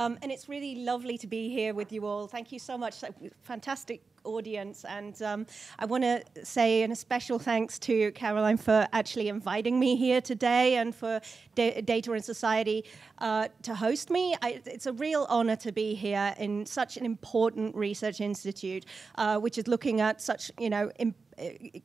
Um, and it's really lovely to be here with you all. Thank you so much. Fantastic audience. And um, I want to say a special thanks to Caroline for actually inviting me here today and for Data and Society uh, to host me. I, it's a real honor to be here in such an important research institute, uh, which is looking at such, you know,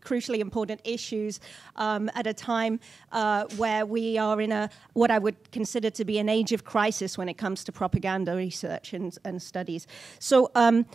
crucially important issues um, at a time uh, where we are in a what I would consider to be an age of crisis when it comes to propaganda research and, and studies. So um,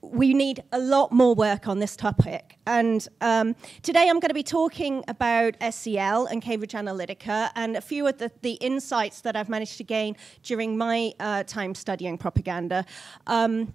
we need a lot more work on this topic. And um, today I'm going to be talking about SCL and Cambridge Analytica and a few of the, the insights that I've managed to gain during my uh, time studying propaganda. Um,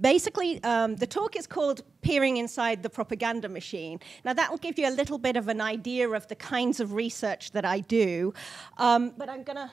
basically, um, the talk is called Peering Inside the Propaganda Machine. Now, that will give you a little bit of an idea of the kinds of research that I do. Um, but I'm going to.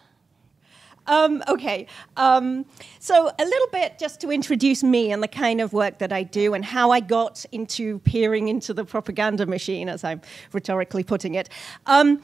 Um, okay, um, so a little bit just to introduce me and the kind of work that I do and how I got into peering into the propaganda machine, as I'm rhetorically putting it. Um,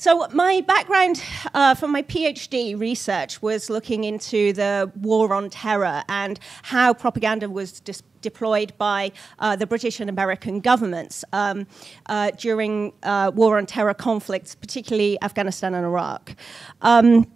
so my background uh, for my PhD research was looking into the war on terror and how propaganda was deployed by uh, the British and American governments um, uh, during uh, war on terror conflicts, particularly Afghanistan and Iraq. Um,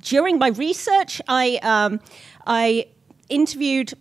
during my research, I, um, I interviewed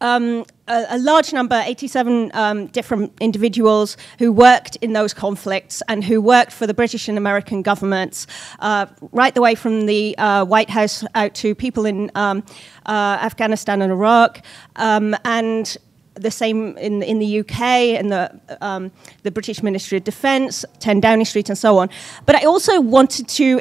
um, a, a, large number, 87 um, different individuals who worked in those conflicts and who worked for the British and American governments, uh, right the way from the uh, White House out to people in um, uh, Afghanistan and Iraq. Um, and the same in, in the UK and the, um, the British Ministry of Defence, 10 Downing Street, and so on. But I also wanted to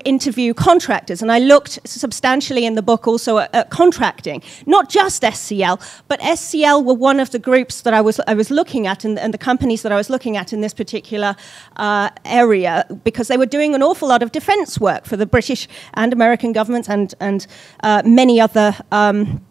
interview contractors, and I looked substantially in the book also at, at, contracting, not just SCL, but SCL were one of the groups that I was, I was looking at and, and the companies that I was looking at in this particular uh, area because they were doing an awful lot of defence work for the British and American governments and, and uh, many other. Um,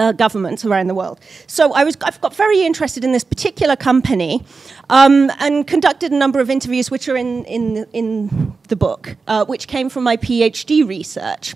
uh, governments around the world. So I was, I've got very interested in this particular company um, and conducted a number of interviews which are in, in, in the book, uh, which came from my PhD research.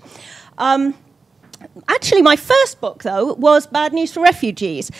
Um, actually, my first book, though, was Bad News for Refugees.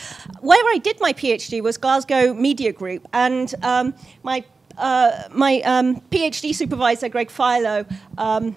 Where I did my PhD was Glasgow Media Group, and um, my, uh, my um, PhD supervisor, Greg Philo, um,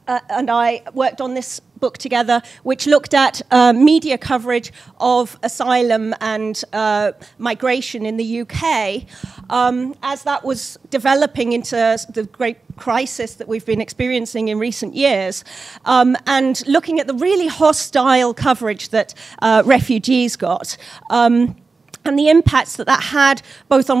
uh, and I worked on this book together, which looked at uh, media coverage of asylum and uh, migration in the UK um, as that was developing into the great crisis that we've been experiencing in recent years, um, and looking at the really hostile coverage that uh, refugees got. Um, and the impacts that that had both on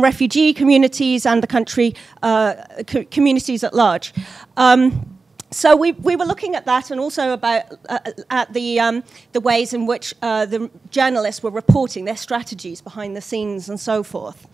refugee communities and the country uh, co communities at large. Um, so we, we were looking at that and also about uh, at the, um, the ways in which uh, the journalists were reporting their strategies behind the scenes and so forth.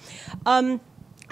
Um,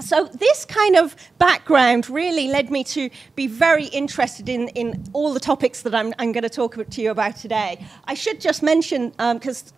so this kind of background really led me to be very interested in, in all the topics that I'm, I'm going to talk to you about today. I should just mention, because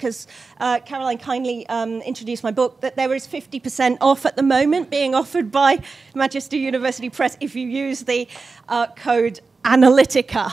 um, uh, Caroline kindly um, introduced my book, that there is 50% off at the moment being offered by Manchester University Press if you use the uh, code Analytica.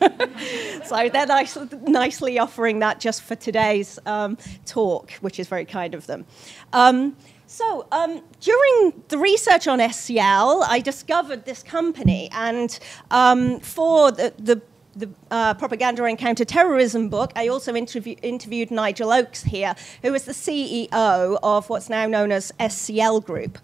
so they're nice, nicely offering that just for today's um, talk, which is very kind of them. Um, so um, during the research on SCL, I discovered this company, and um, for the, the the uh, Propaganda and Counterterrorism book, I also interview, interviewed Nigel Oakes here, who is the CEO of what's now known as SCL Group.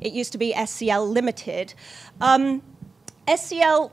It used to be SCL Limited. Um, SCL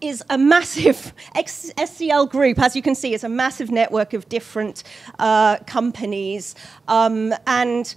is a massive SCL group, as you can see, it's a massive network of different uh, companies. Um, and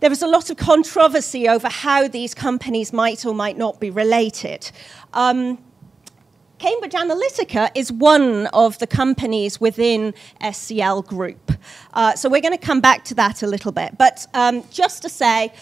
there was a lot of controversy over how these companies might or might not be related. Um, Cambridge Analytica is one of the companies within SCL Group. Uh, so we're going to come back to that a little bit. But um, just to say,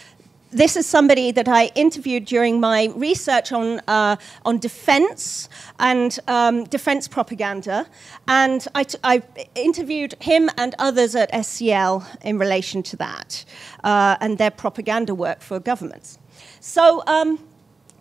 this is somebody that I interviewed during my research on, uh, on defense and um, defense propaganda. And I, I interviewed him and others at SCL in relation to that uh, and their propaganda work for governments. So um,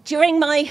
during my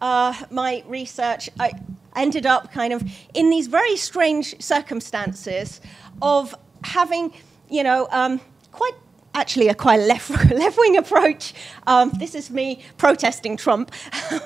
uh, my research, I ended up kind of in these very strange circumstances of having, you know, um, quite actually a quite left left wing approach. Um, this is me protesting Trump.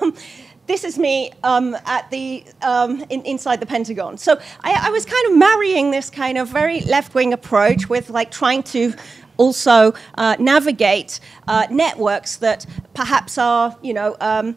this is me um, at the um, in, inside the Pentagon. So I, I, was kind of marrying this kind of very left wing approach with like trying to also uh, navigate uh, networks that perhaps are you know. Um,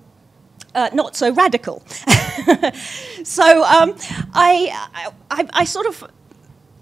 uh, not so radical. so um, I, I, I, sort of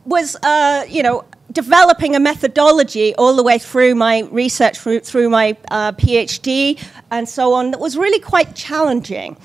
was, uh, you know, developing a methodology all the way through my research, through, my uh, PhD and so on, that was really quite challenging.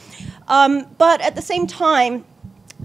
Um, but at the same time,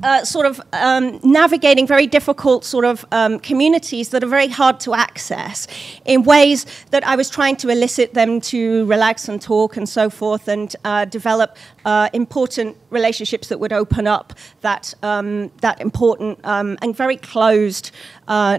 uh, sort of um, navigating very difficult sort of um, communities that are very hard to access in ways that I was trying to elicit them to relax and talk and so forth and uh, develop uh, important relationships that would open up that, um, that important um, and very closed uh,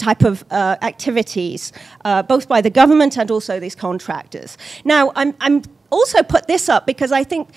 type of uh, activities, uh, both by the government and also these contractors. Now, I'm, I'm also put this up because I think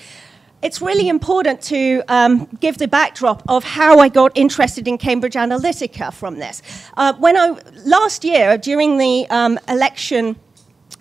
it's really important to um, give the backdrop of how I got interested in Cambridge Analytica from this. Uh, when I last year during the um, election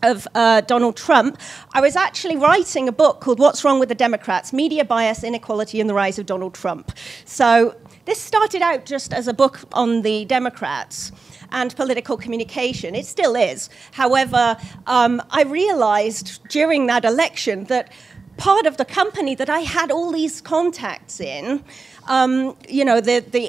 of uh, Donald Trump, I was actually writing a book called What's Wrong with the Democrats Media Bias, Inequality, and the Rise of Donald Trump. So this started out just as a book on the Democrats and political communication. It still is. However, um, I realized during that election that part of the company that I had all these contacts in, um, you know, the, the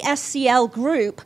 SCL group,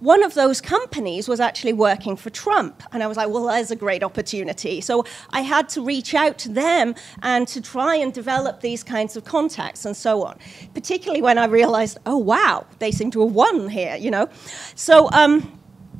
one of those companies was actually working for Trump. And I was like, well, there's a great opportunity. So I had to reach out to them and to try and develop these kinds of contacts and so on. Particularly when I realized, oh, wow, they seem to have won here, you know. So, um,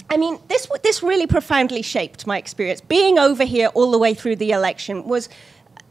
I mean, this, this really profoundly shaped my experience. Being over here all the way through the election was,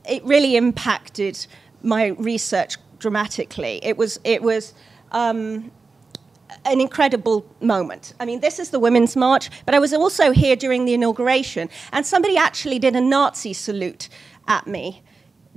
it really impacted my research dramatically. It was, it was um, an incredible moment. I mean, this is the Women's March, but I was also here during the inauguration, and somebody actually did a Nazi salute at me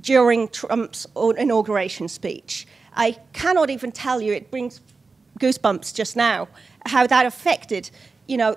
during Trump's inauguration speech. I cannot even tell you, it brings goosebumps just now, how that affected you know,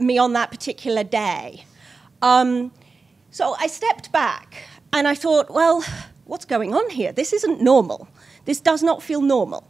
me on that particular day. Um, so I stepped back and I thought, well, what's going on here? This isn't normal. This does not feel normal.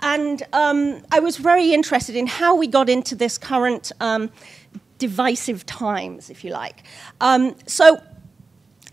And um, I was very interested in how we got into this current um, divisive times, if you like. Um, so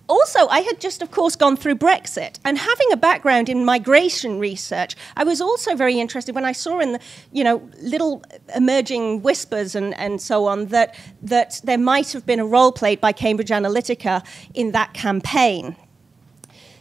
also, I had just, of course, gone through Brexit, and having a background in migration research, I was also very interested when I saw in the, you know, little emerging whispers and, and so on that, that there might have been a role played by Cambridge Analytica in that campaign.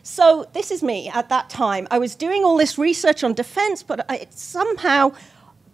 So this is me at that time. I was doing all this research on defense, but somehow,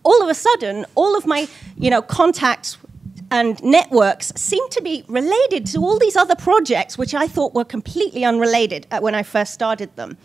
all of a sudden, all of my, you know, contacts and networks seem to be related to all these other projects, which I thought were completely unrelated uh, when I first started them.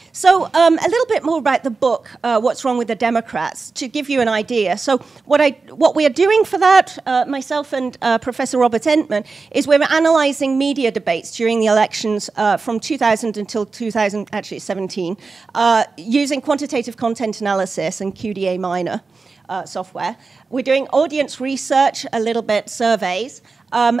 So, um, a little bit more about the book, uh, What's Wrong with the Democrats, to give you an idea. So, what, I, what we are doing for that, uh, myself and uh, Professor Robert Entman, is we're analyzing media debates during the elections uh, from 2000 until 2000, actually 17, uh, using quantitative content analysis and QDA Miner uh, software. We're doing audience research, a little bit surveys, um,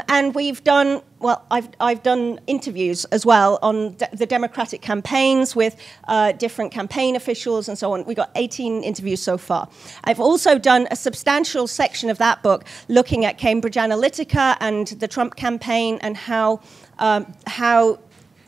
and we've done, well, I've, I've done interviews as well on de the Democratic campaigns with uh, different campaign officials and so on. We've got 18 interviews so far. I've also done a substantial section of that book looking at Cambridge Analytica and the Trump campaign and how, um, how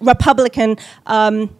Republican um,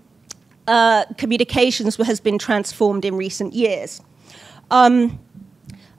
uh, communications has been transformed in recent years. Um,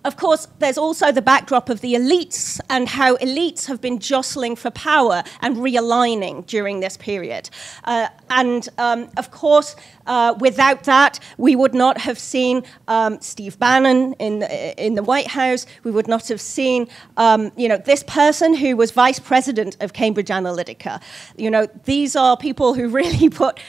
of course, there's also the backdrop of the elites and how elites have been jostling for power and realigning during this period. Uh, and um, of course, uh, without that, we would not have seen um, Steve Bannon in, in the White House. We would not have seen, um, you know, this person who was vice president of Cambridge Analytica. You know, these are people who really put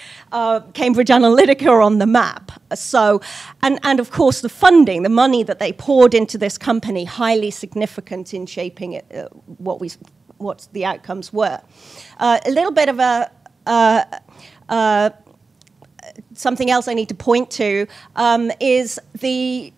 uh, Cambridge Analytica on the map. So, and, and of course, the funding, the money that they poured into this company, highly significant in shaping it, uh, what we, what the outcomes were. Uh, a little bit of a uh, uh, something else I need to point to um, is the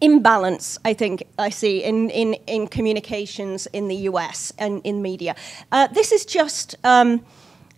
imbalance I think I see in, in, in communications in the US and in media. Uh, this is just. Um,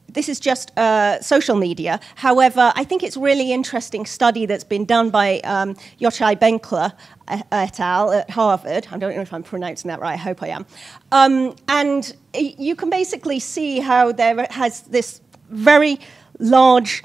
this is just uh, social media. However, I think it's really interesting study that's been done by um, Yochai Benkler et al. at Harvard. I don't know if I'm pronouncing that right. I hope I am. Um, and you can basically see how there has this very large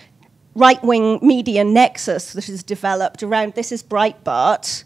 right-wing media nexus that is developed around this is Breitbart,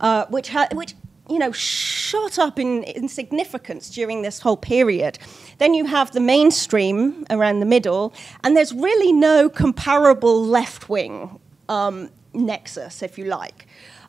uh, which, which you know, shot up in, in significance during this whole period. Then you have the mainstream around the middle, and there's really no comparable left wing um, nexus, if you like.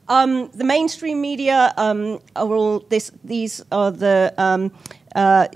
Um, the mainstream media um, are all this, these are the um, uh,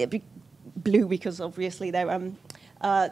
blue because obviously they're um, uh,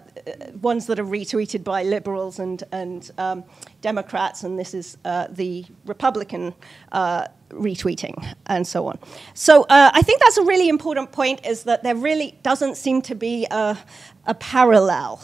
ones that are retweeted by liberals and, and um, Democrats, and this is uh, the Republican uh, retweeting and so on. So uh, I think that's a really important point is that there really doesn't seem to be a, a parallel.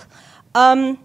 Um,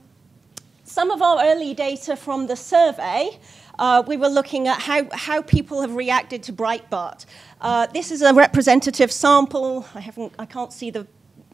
some of our early data from the survey, uh, we were looking at how, how people have reacted to Breitbart. Uh, this is a representative sample. I, haven't, I can't see the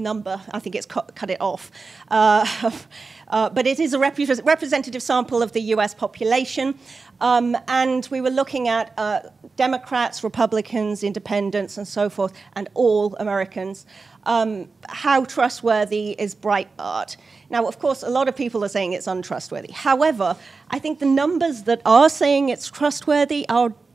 number. I think it's cut, cut it off. Uh, uh, but it is a rep representative sample of the US population. Um, and we were looking at uh, Democrats, Republicans, independents, and so forth, and all Americans. Um, how trustworthy is Breitbart? Now, of course, a lot of people are saying it's untrustworthy. However, I think the numbers that are saying it's trustworthy are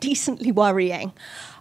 decently worrying,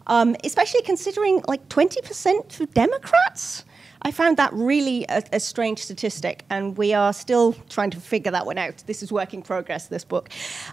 um, especially considering like 20% for Democrats. I found that really a, a, strange statistic, and we are still trying to figure that one out. This is work in progress, this book.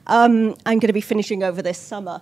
Um, I'm going to be finishing over this summer.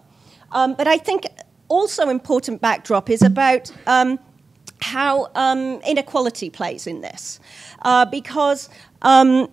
Um, but I think also important backdrop is about um, how um, inequality plays in this. Uh, because um,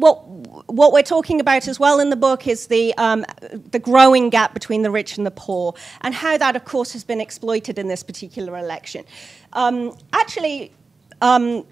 what, what we're talking about as well in the book is the, um, the growing gap between the rich and the poor, and how that, of course, has been exploited in this particular election. Um, actually, um,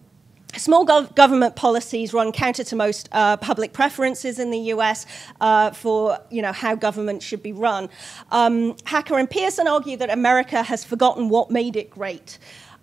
Small gov government policies run counter to most uh, public preferences in the US uh, for you know, how government should be run. Um, Hacker and Pierson argue that America has forgotten what made it great.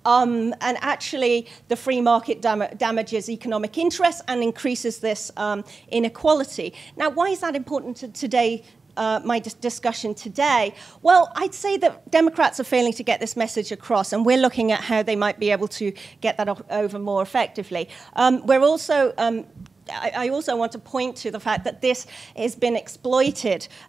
Um, and actually, the free market dam damages economic interests and increases this um, inequality. Now, why is that important to today? Uh, my dis discussion today? Well, I'd say that Democrats are failing to get this message across, and we're looking at how they might be able to get that over more effectively. Um, we're also um, I, also want to point to the fact that this has been exploited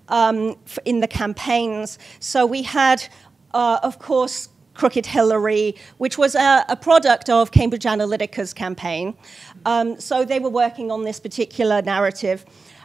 um, in the campaigns. So we had, uh, of course, Crooked Hillary, which was a, a product of Cambridge Analytica's campaign. Um, so they were working on this particular narrative.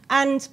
And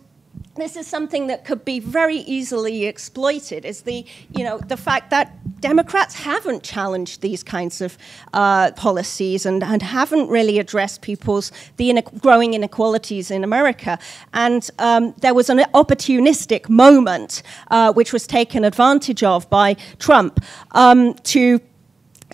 this is something that could be very easily exploited is the you know the fact that Democrats haven't challenged these kinds of uh, policies and, and haven't really addressed people's the growing inequalities in America. And um, there was an opportunistic moment uh, which was taken advantage of by Trump um, to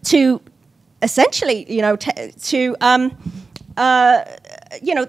to essentially you know to um, uh, you know,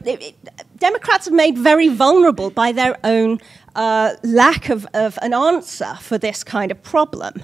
Democrats have made very vulnerable by their own uh, lack of, of, an answer for this kind of problem.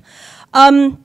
Um,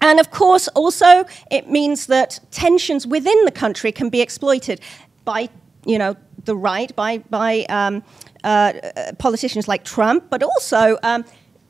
and of course, also, it means that tensions within the country can be exploited by, you know, the right, by, by um, uh, politicians like Trump, but also um,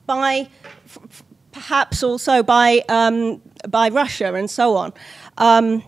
by, perhaps also by, um, by Russia and so on. Um,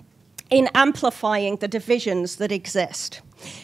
in amplifying the divisions that exist.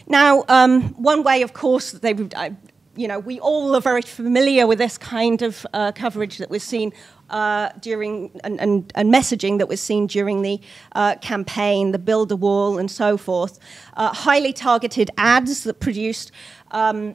Now, um, one way, of course, they uh, you know, we all are very familiar with this kind of uh, coverage that was seen uh, during and, and, and, messaging that was seen during the uh, campaign, the build a wall, and so forth. Uh, highly targeted ads that produced um,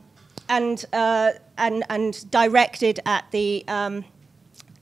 and uh, and and directed at the um,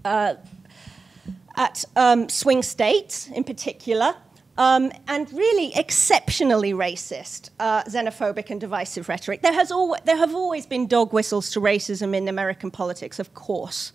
at um, swing states in particular um, and really exceptionally racist, uh, xenophobic, and divisive rhetoric. There, has al- there have always been dog whistles to racism in American politics, of course.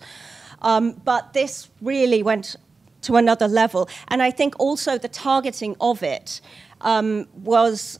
Um, but this really went to another level. And I think also the targeting of it um, was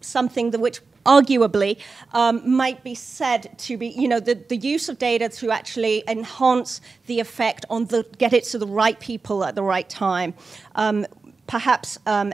something that which arguably um, might be said to be, you know, the, the use of data to actually enhance the effect on the, get it to the right people at the right time, um, perhaps um,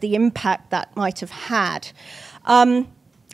the impact that might have had. Um,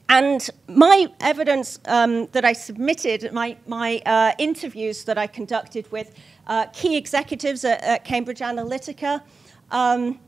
and my evidence um, that I submitted, my, my uh, interviews that I conducted with uh, key executives at, at Cambridge Analytica, um,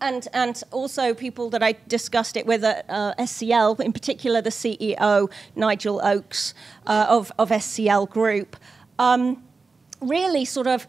and, and also people that I discussed it with at uh, SCL, in particular the CEO, Nigel Oakes uh, of, of SCL Group, um, really sort of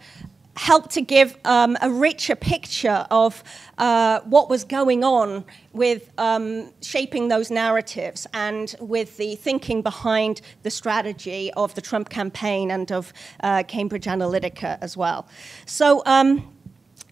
helped to give um, a richer picture of uh, what was going on with um, shaping those narratives and with the thinking behind the strategy of the Trump campaign and of uh, Cambridge Analytica as well. So, um,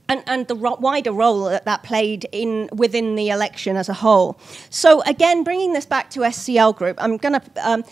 and, and the wider role that that played in within the election as a whole. So again, bringing this back to SCL Group, I'm going to um,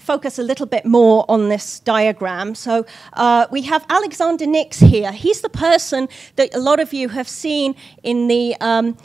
focus a little bit more on this diagram. So uh, we have Alexander Nix here. He's the person that a lot of you have seen in the um,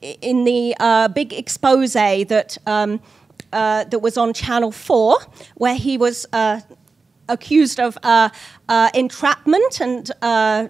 in the uh, big expose that. Um, uh, that was on Channel 4, where he was uh, accused of uh, uh, entrapment and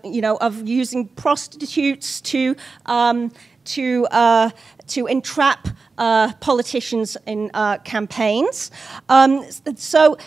you know of using prostitutes to um, to uh, to entrap uh, politicians in uh, campaigns. Um, so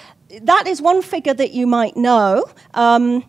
that is one figure that you might know. Um,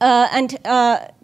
and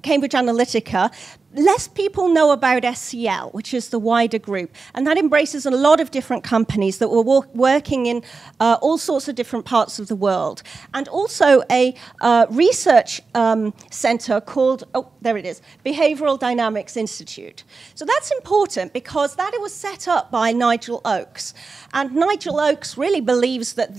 Cambridge Analytica less people know about SCL, which is the wider group, and that embraces a lot of different companies that were working in uh, all sorts of different parts of the world, and also a uh, research um, center called, oh, there it is, Behavioral Dynamics Institute. So that's important because that was set up by Nigel Oakes, and Nigel Oakes really believes that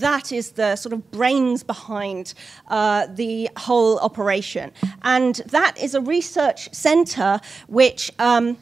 that is the sort of brains behind uh, the whole operation, and that is a research center which um,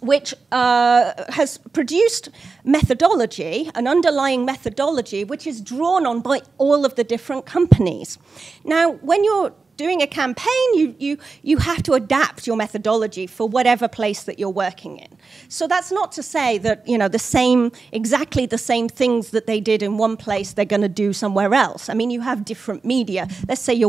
which uh, has produced methodology, an underlying methodology, which is drawn on by all of the different companies. Now, when you're doing a campaign, you, you, you have to adapt your methodology for whatever place that you're working in. So that's not to say that, you know, the same, exactly the same things that they did in one place, they're going to do somewhere else. I mean, you have different media. Let's say you're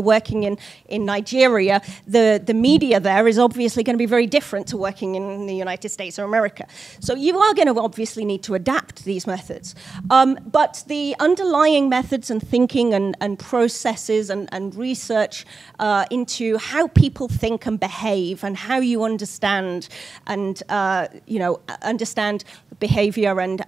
working in, in Nigeria, the, the media there is obviously going to be very different to working in the United States or America. So you are going to obviously need to adapt these methods. Um, but the underlying methods and thinking and, and processes and, and research uh, into how people think and behave and how you understand and uh, you know understand behavior and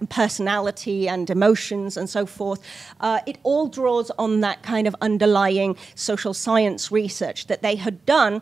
personality and emotions and so forth. Uh, it all draws on that kind of underlying social science research that they had done,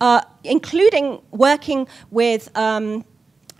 uh, including working with. Um,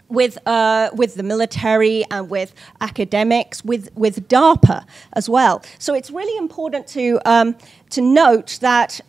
with, uh, with the military and with academics, with, with DARPA as well. So it's really important to, um, to note that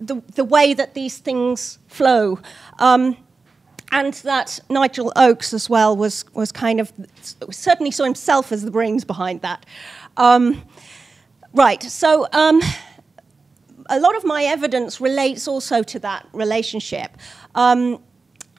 the, the way that these things flow. Um, and that Nigel Oakes as well was, was kind of, certainly saw himself as the brains behind that. Um, right, so um, a lot of my evidence relates also to that relationship. Um,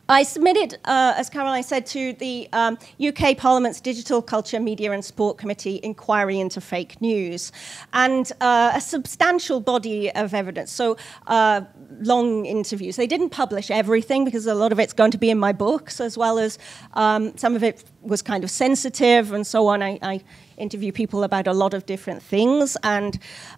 I submitted, uh, as Caroline said, to the um, UK Parliament's Digital Culture, Media and Sport Committee inquiry into fake news, and uh, a substantial body of evidence. So uh, long interviews. They didn't publish everything because a lot of it's going to be in my books, as well as um, some of it was kind of sensitive and so on. I, I, interview people about a lot of different things, and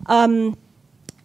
um,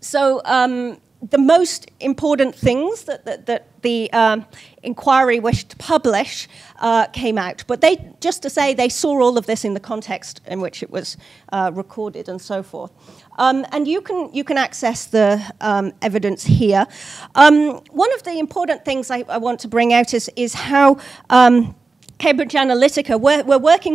so um, the most important things that, that, that the um, inquiry wished to publish uh, came out. But they, just to say, they saw all of this in the context in which it was uh, recorded and so forth. Um, and you can, you can access the um, evidence here. Um, one of the important things I, I, want to bring out is, is how um, Cambridge Analytica, we're, we're, working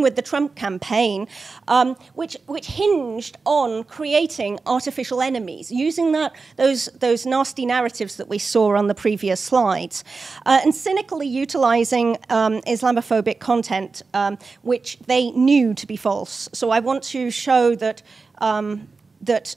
with the Trump campaign, um, which, which hinged on creating artificial enemies, using that, those, those nasty narratives that we saw on the previous slides, uh, and cynically utilizing um, Islamophobic content, um, which they knew to be false. So I want to show that, um, that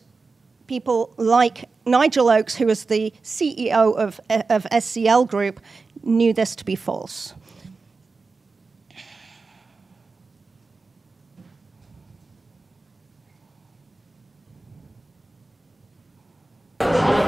people like Nigel Oakes, who was the CEO of, of SCL Group, knew this to be false.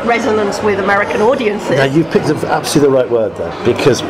Resonance with American audiences. Now you've picked up absolutely the right word there because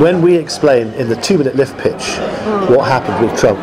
when we explain in the two-minute lift pitch mm. what happened with Trump,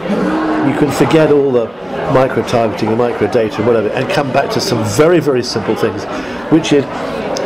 you can forget all the micro-targeting and micro-data and whatever, and come back to some very, very simple things, which is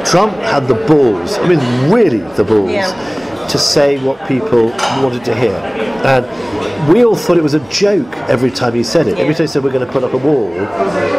Trump had the balls, I mean really the balls, yeah. to say what people wanted to hear. And we all thought it was a joke every time he said it. Yeah. Every time he said we're going to put up a wall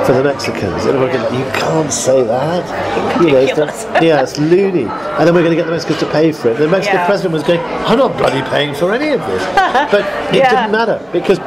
for the Mexicans, going, you can't say that. You know, it's yeah, it's loony. And then we're going to get the Mexicans to pay for it. The Mexican yeah. president was going, I'm not bloody paying for any of this. But it yeah. didn't matter because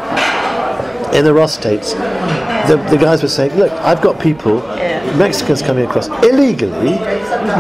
in the Ross states, the, the guys were saying, look, I've got people, Mexicans coming across illegally,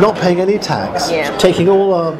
not paying any tax, taking all our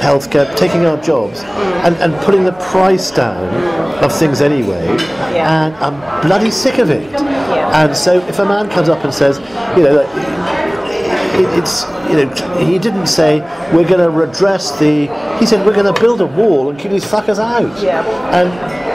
healthcare, taking our jobs, mm. and, and putting the price down of things anyway. Yeah. And I'm bloody sick of it. Yeah. And so if a man comes up and says, you know, it, it's you know, he didn't say we're going to redress the. He said we're going to build a wall and keep these fuckers out. Yeah. And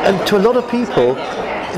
and to a lot of people,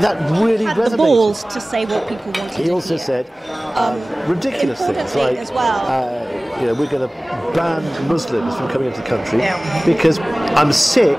that really had resonated. the balls to say what people wanted. He also said um, ridiculous things like, as well. uh, you know, we're going to ban Muslims from coming into the country yeah. because I'm sick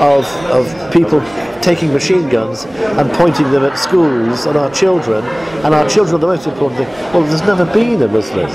of of people taking machine guns and pointing them at schools and our children, and our children are the most important thing. Well, there's never been a Muslim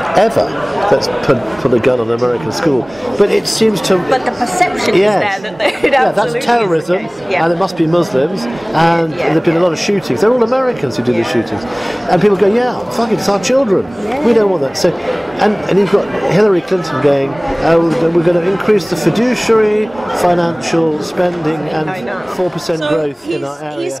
ever that's put, put a gun on an American school, but it seems to. But the perception yes. is there that they yeah, that's terrorism, yeah. and it must be Muslims, and yeah, there've been a lot of shootings. They're all Americans who do the shootings, and people go, yeah, fuck it, it's our children. We don't want that. So, and and you've got Hillary Clinton going, oh, we're going to increase the fiduciary financial spending and four percent percent so growth in our area.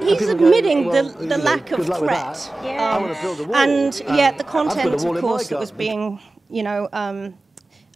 He's, he's admitting well, the, the lack know, of threat. Yeah. And yet the content, of course, that was being, you know, um,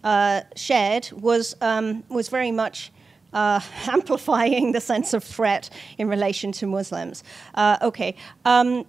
uh, shared was um, was very much uh, amplifying the sense of threat in relation to Muslims. Uh, okay. Um,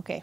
okay.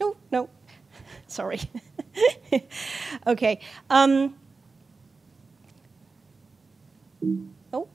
No, no. Sorry. okay. Um, Oh.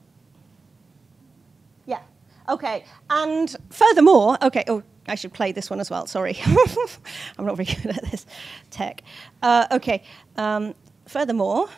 Yeah. Okay. And furthermore, okay. Oh, I should play this one as well. Sorry. I'm not very good at this tech. Uh, okay. Um, furthermore,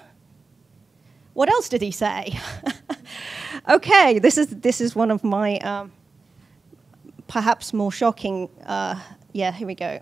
what else did he say? okay. This is this is one of my um, perhaps more shocking. Uh, yeah. Here we go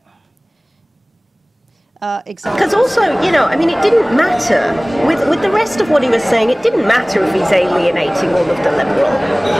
uh. Because also, you know, I mean, it didn't matter with with the rest of what he was saying. It didn't matter if he's alienating all of the liberal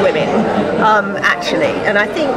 women, um, actually. And I think,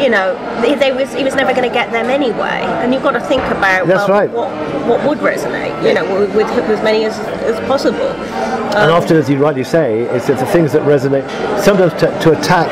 you know, they, was he was never going to get them anyway. And you've got to think about well, right. what what would resonate, you know, with, with as many as as possible. Um, and often, as you rightly say, it's, it's the things that resonate. Sometimes to, to attack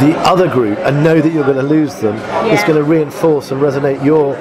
the other group and know that you're going to lose them yeah. is going to reinforce and resonate your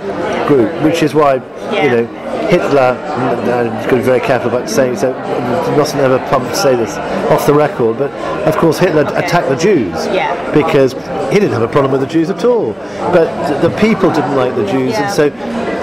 group, which is why yeah. you know Hitler. I'm going to be very careful about saying so. You mustn't ever pump say this off the record, but of course Hitler okay. attacked the Jews yeah. because he didn't have a problem with the Jews at all, but the people didn't like the Jews, yeah. and so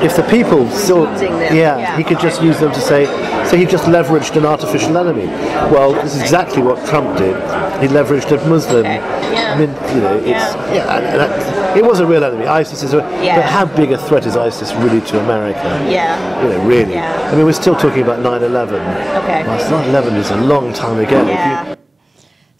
if the people saw, yeah, yeah, he could just use them to say. So he just leveraged an artificial enemy. Well, this is exactly what Trump did. He leveraged a Muslim. Okay. Yeah. I mean, you know, it's yeah. That, it was a real enemy. ISIS is a. Yeah. But how big a threat is ISIS really to America? Yeah. You know, really. Yeah. I mean, we're still talking about 9/11. Okay. Well, 9/11 is a long time ago. Yeah.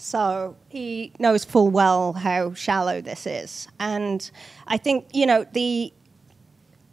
So he knows full well how shallow this is, and I think you know the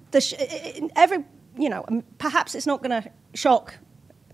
the every you know perhaps it's not going to shock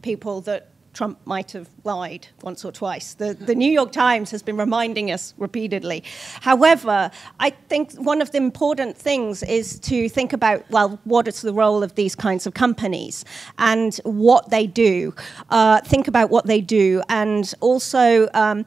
people that Trump might have lied once or twice. The, the New York Times has been reminding us repeatedly. However, I think one of the important things is to think about well, what is the role of these kinds of companies and what they do. Uh, think about what they do. And also, um,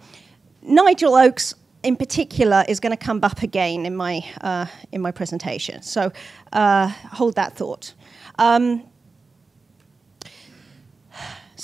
Nigel Oakes in particular is going to come up again in my, uh, in my presentation. So uh, hold that thought. Um,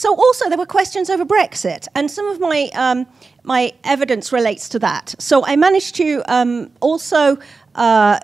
so also there were questions over Brexit, and some of my um, my evidence relates to that. So I managed to um, also uh,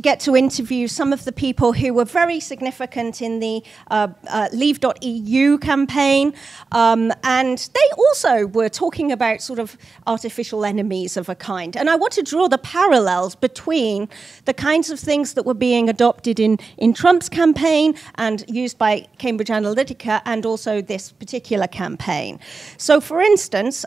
get to interview some of the people who were very significant in the uh, uh, Leave.eu campaign. Um, and they also were talking about sort of artificial enemies of a kind. And I want to draw the parallels between the kinds of things that were being adopted in, in Trump's campaign and used by Cambridge Analytica and also this particular campaign. So, for instance,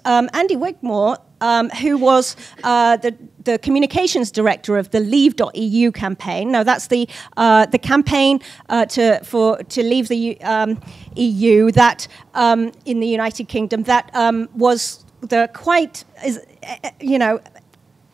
um, Andy Wigmore um, who was uh, the, the communications director of the Leave.eu campaign. Now, that's the, uh, the campaign uh, to, for, to leave the um, EU that um, in the United Kingdom that um, was the quite, you know,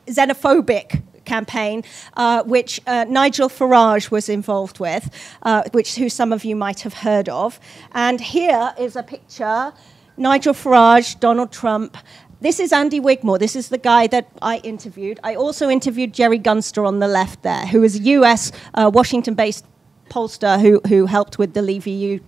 xenophobic campaign, uh, which uh, Nigel Farage was involved with, uh, which who some of you might have heard of. And here is a picture. Nigel Farage, Donald Trump, this is Andy Wigmore. This is the guy that I interviewed. I also interviewed Gerry Gunster on the left there, who is a US uh, Washington based pollster who, who helped with the Leave EU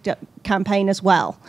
campaign as well.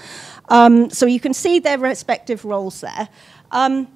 Um, so you can see their respective roles there. Um,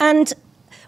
and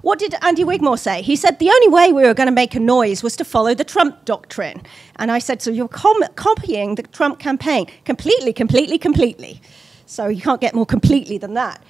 what did Andy Wigmore say? He said the only way we were going to make a noise was to follow the Trump doctrine. And I said, so you're copying the Trump campaign completely, completely, completely. So you can't get more completely than that.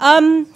Um,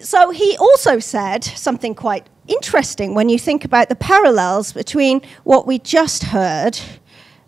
so he also said something quite interesting when you think about the parallels between what we just heard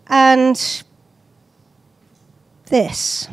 and this.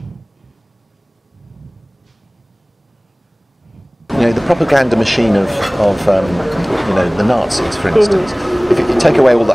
You know, the propaganda machine of, of um, you know, the Nazis, for instance, mm-hmm. if you take away all the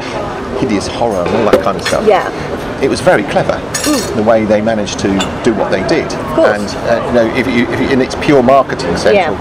hideous horror and all that kind of stuff, yeah it was very clever mm. the way they managed to do what they did. And uh, you know, if you, if you, in its pure marketing sense, yeah.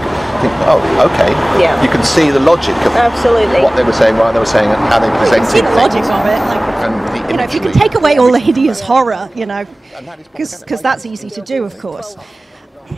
think, oh, okay, yeah. you can see the logic of Absolutely. what they were saying, why they were saying, and how they presented. You can see the logic of it. Like, you know, if you can take away all the hideous horror, you know, because that's easy to do, of course.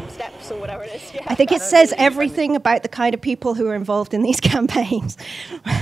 Steps or whatever it is. Yeah. I think it says everything about the kind of people who are involved in these campaigns.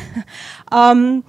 um,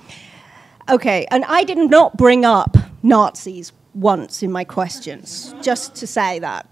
okay, and I did not bring up Nazis once in my questions, just to say that,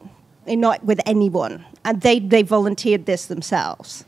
and not with anyone. And they, they volunteered this themselves.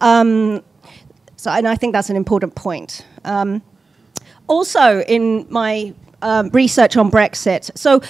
Um, so, and I think that's an important point. Um, also, in my um, research on Brexit, so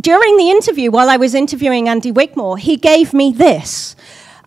during the interview, while I was interviewing Andy Wigmore, he gave me this.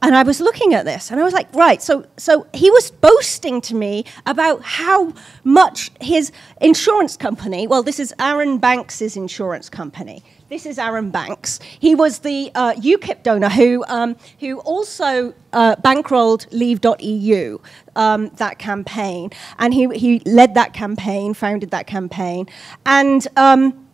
And I was looking at this and I was like, right, so, so he was boasting to me about how much his insurance company, well, this is Arron Banks' insurance company. This is Arron Banks. He was the uh, UKIP donor who, um, who also uh, bankrolled Leave.eu, um, that campaign. And he, he led that campaign, founded that campaign. And um,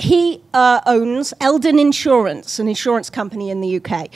he uh, owns Eldon Insurance, an insurance company in the UK.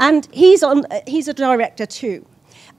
And he's, on, uh, he's a director too.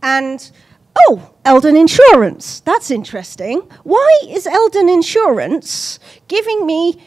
And oh, Eldon Insurance, that's interesting. Why is Eldon Insurance giving me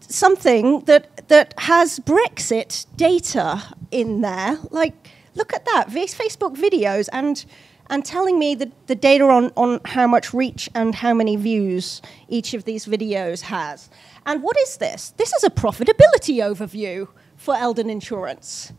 something that, that has Brexit data in there? Like, look at that, Facebook videos and, and telling me the, the data on, on how much reach and how many views each of these videos has. And what is this? This is a profitability overview for Eldon Insurance.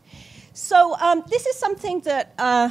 So um, this is something that uh,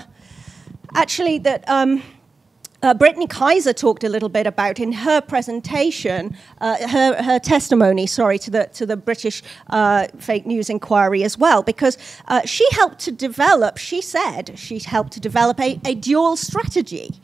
actually that um, uh, Brittany Kaiser talked a little bit about in her presentation, uh, her, her testimony, sorry, to the, to the British uh, fake news inquiry as well, because uh, she helped to develop, she said, she helped to develop a, a dual strategy.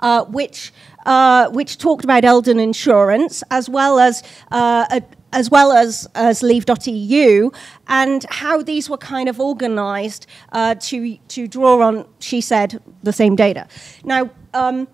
Uh, which uh, which talked about Eldon Insurance as well as a, as well as, as Leave.eu, and how these were kind of organized uh, to, to draw on, she said, the same data. Now, um,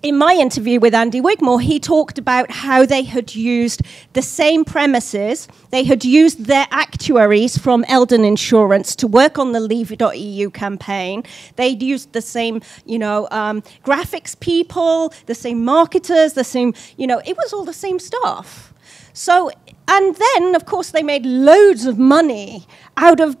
in my interview with Andy Wigmore, he talked about how they had used the same premises. They had used their actuaries from Eldon Insurance to work on the Leave.eu campaign. They'd used the same, you know, um, graphics people, the same marketers, the same, you know, it was all the same stuff. So and then, of course, they made loads of money out of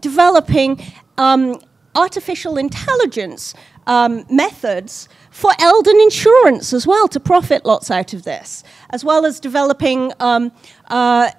developing um, artificial intelligence um, methods for Eldon Insurance as well to profit lots out of this, as well as developing um, uh,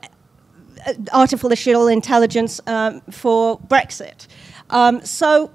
artificial intelligence um, for Brexit. Um, so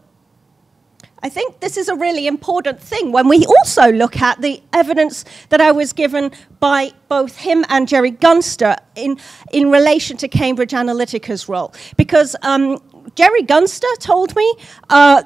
I think this is a really important thing when we also look at the evidence that I was given by both him and Gerry Gunster in, in relation to Cambridge Analytica's role. Because um, Gerry Gunster told me, uh,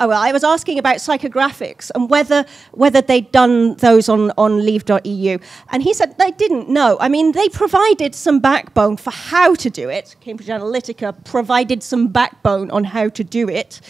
oh, well, I was asking about psychographics and whether, whether they'd done those on, on leave.eu. And he said they didn't know. I mean, they provided some backbone for how to do it. Cambridge Analytica provided some backbone on how to do it.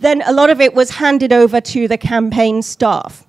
Then a lot of it was handed over to the campaign staff.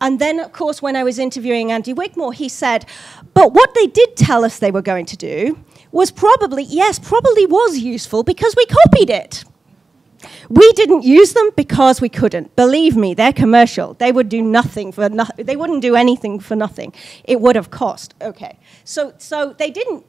And then, of course, when I was interviewing Andy Wigmore, he said, but what they did tell us they were going to do was probably, yes, probably was useful because we copied it. We didn't use them because we couldn't. Believe me, they're commercial. They would do nothing for no, they wouldn't do anything for nothing. It would have cost. Okay. So so they didn't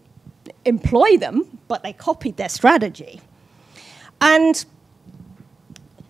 employ them, but they copied their strategy. And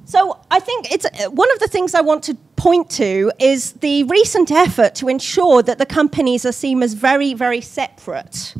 so I think it's uh, one of the things I want to point to is the recent effort to ensure that the companies are seen as very, very separate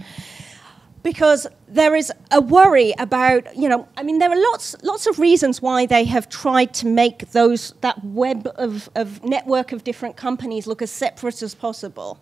because there is a worry about, you know, I mean, there are lots, lots of reasons why they have tried to make those, that web of, of network of different companies look as separate as possible.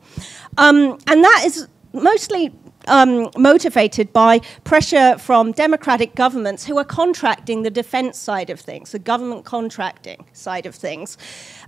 Um, and that is mostly um, motivated by pressure from democratic governments who are contracting the defense side of things, the government contracting side of things.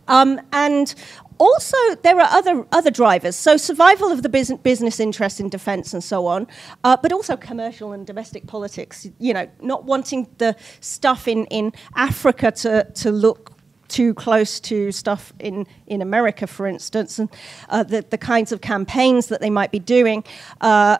Um, and also, there are other, other drivers. So, survival of the business, business interest in defense and so on, uh, but also commercial and domestic politics. You know, not wanting the stuff in, in Africa to, to look too close to stuff in, in America, for instance, and uh, the, the kinds of campaigns that they might be doing. Uh,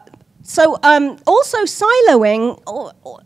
so um, also siloing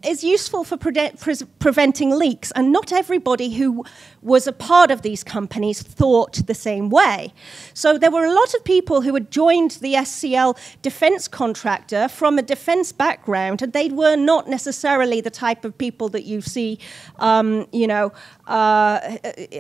is useful for pre pre preventing leaks, and not everybody who was a part of these companies thought the same way. So there were a lot of people who had joined the SCL defense contractor from a defense background, and they were not necessarily the type of people that you see, um, you know, uh,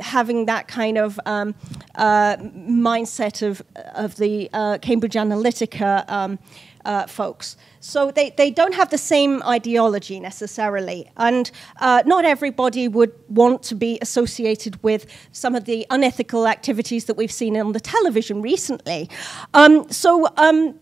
having that kind of um, uh, mindset of, of the uh, Cambridge Analytica um, uh, folks. So they, they don't have the same ideology necessarily. And uh, not everybody would want to be associated with some of the unethical activities that we've seen on the television recently. Um, so um,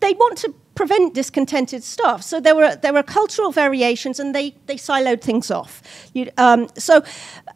they want to prevent discontented staff. So there were there were cultural variations, and they they siloed things off. You, um, so,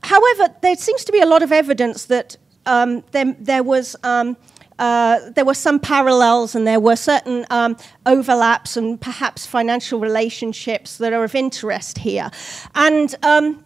however, there seems to be a lot of evidence that um, there, there was um, uh, there were some parallels and there were certain um, overlaps and perhaps financial relationships that are of interest here. And um,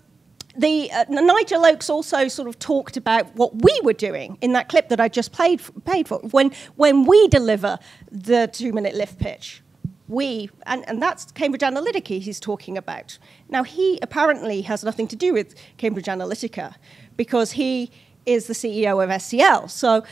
the, uh, Nigel Oakes also sort of talked about what we were doing in that clip that I just played, paid for. When, when we deliver the two minute lift pitch, we, and, and that's Cambridge Analytica he's talking about. Now, he apparently has nothing to do with Cambridge Analytica because he is the CEO of SCL. So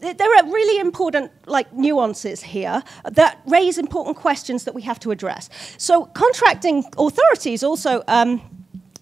there are really important like nuances here that raise important questions that we have to address. So contracting authorities also um,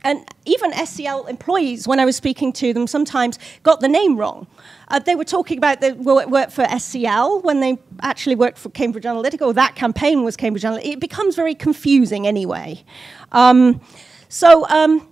and even SCL employees, when I was speaking to them, sometimes got the name wrong. Uh, they were talking about they work for SCL when they actually worked for Cambridge Analytica, or that campaign was Cambridge Analytica. It becomes very confusing anyway. Um, so um,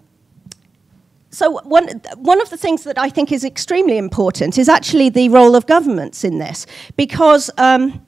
so one, one of the things that I think is extremely important is actually the role of governments in this, because, um,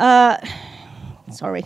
uh, sorry.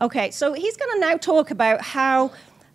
Okay, so he's going to now talk about how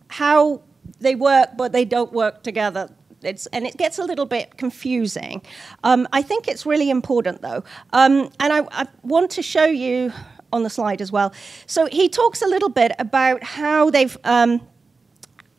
how they work, but they don't work together it's, and it gets a little bit confusing. Um, I think it's really important, though. Um, and I, I, want to show you on the slide as well. So he talks a little bit about how they've, um,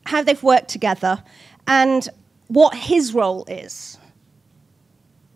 how they've worked together and what his role is.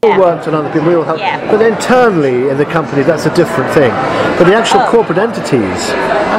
We all worked on other people, we all helped. Yeah. But internally in the company, that's a different thing. But the actual oh. corporate entities,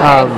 um,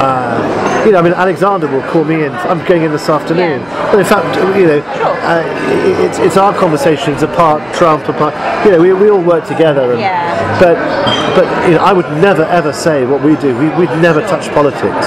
uh, you know, I mean, Alexander will call me in. I'm going in this afternoon. Yeah. But in fact, you know, uh, it's, it's our conversations apart Trump, apart. You know, we, we all work together. And, Yeah. But but you know, I would never ever say what we do. We, we'd never touch politics.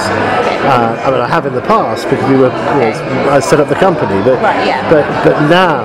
Uh, I mean, I have in the past because we were. You know, I set up the company, but Right, yeah. but but now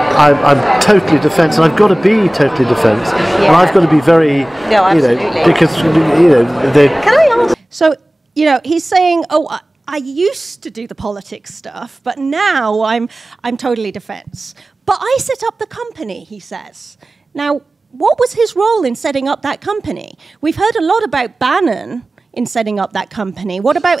I'm, I'm totally defence, and I've got to be totally defence, and I've got to be very, No, you know, because you know they. Can I ask? So, you know, he's saying, "Oh, I, I used to do the politics stuff, but now I'm I'm totally defense." But I set up the company, he says. Now, what was his role in setting up that company? We've heard a lot about Bannon in setting up that company. What about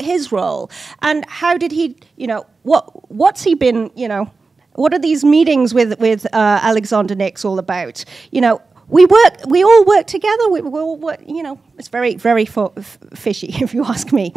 his role? And how did he, you know, what what's he been, you know, what are these meetings with with uh, Alexander Nix all about? You know, we work, we all work together. We, we all work, you know, it's very, very fishy, if you ask me.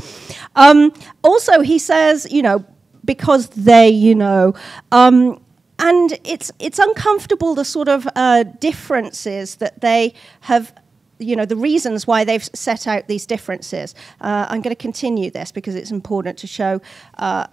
Um, also, he says, you know, because they, you know, um, and it's it's uncomfortable the sort of uh, differences that they have. You know the reasons why they've set out these differences. Uh, I'm going to continue this because it's important to show uh,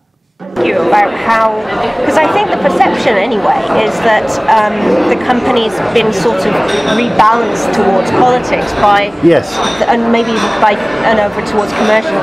you about how, because I think the perception anyway is that um, the company's been sort of rebalanced towards politics by, Yes. and maybe by and over towards commercial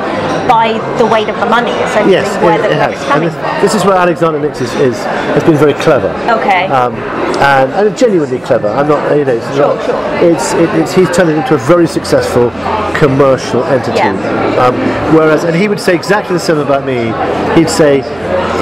by the weight of the money, essentially, Yes, where, it, the, it has. it's And coming this, from. this is where Alexander Nix is, is has been very clever. Okay. Um, and, and genuinely clever. I'm not, you know, it's, Sure, not, sure. it's, it, it's he's turned it into a very successful commercial entity. Yeah. Um, whereas, and he would say exactly the same about me. He'd say,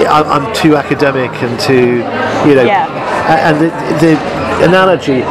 I'm, I'm too academic and too, you know, Yeah. and the, the analogy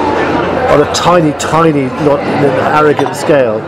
on a tiny, tiny, not an arrogant scale,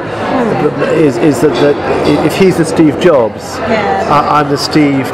is, is that, that if he's the Steve Jobs, Yeah. I, I'm the Steve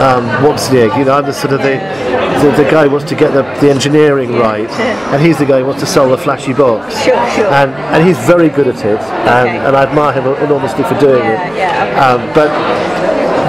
um, Wozniak. You know, I'm the sort of the, the, the guy who wants to get the, the engineering right, and he's the guy who wants to sell the flashy box. Sure, sure. And, and he's very good at it, and, Okay. and I admire him enormously for doing Yeah, it. yeah, um, but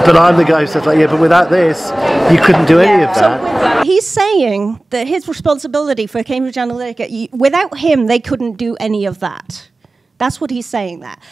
but I'm the guy who says like, yeah, but without this, you couldn't do any Yeah. of So that. He's saying that his responsibility for Cambridge Analytica, without him, they couldn't do any of that. That's what he's saying. That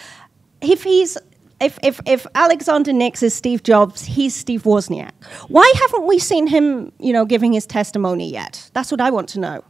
if he's if, if, if Alexander Nix is Steve Jobs, he's Steve Wozniak. Why haven't we seen him, you know, giving his testimony yet? That's what I want to know.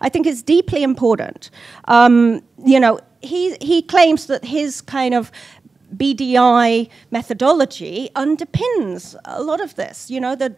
I think it's deeply important. Um, you know, he he claims that his kind of BDI methodology underpins a lot of this. You know, that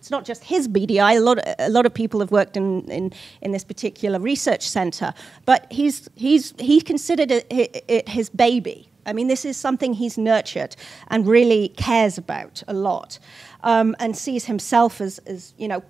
it's not just his BDI. A lot, a lot of people have worked in, in, in this particular research center, but he's, he's, he considered it, it, it his baby. I mean, this is something he's nurtured and really cares about a lot, um, and sees himself as, as, you know,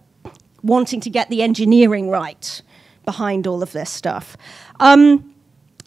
wanting to get the engineering right behind all of this stuff. Um,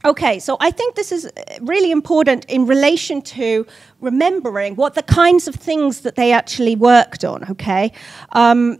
Okay, so I think this is uh, really important in relation to remembering what the kinds of things that they actually worked on, okay? Um,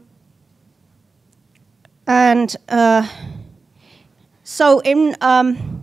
and uh, so in. Um,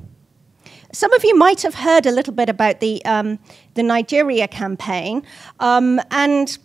some of you might have heard a little bit about the, um, the Nigeria campaign, um, and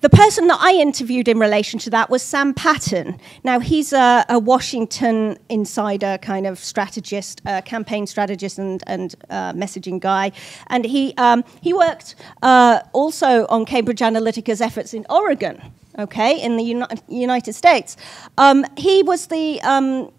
the person that I interviewed in relation to that was Sam Patten. Now, he's a, a Washington insider kind of strategist, uh, campaign strategist, and, and uh, messaging guy. And he, um, he worked uh, also on Cambridge Analytica's efforts in Oregon, okay, in the Uni- United States. Um, he was the um,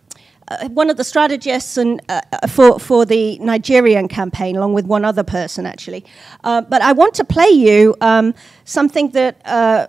one of the strategists and, uh, for, for the Nigerian campaign, along with one other person, actually. Uh, but I want to play you um, something that, uh,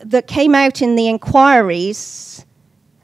that came out in the inquiries.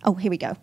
Oh, here we go.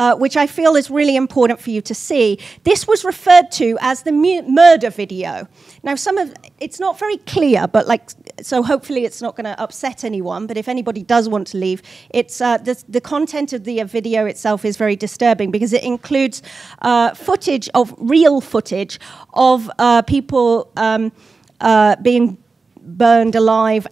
Uh, which I feel is really important for you to see. This was referred to as the mu- murder video. Now, some of it's not very clear, but like, so hopefully it's not going to upset anyone. But if anybody does want to leave, it's uh, the, the content of the uh, video itself is very disturbing because it includes uh, footage of real footage of uh, people um, uh, being burned alive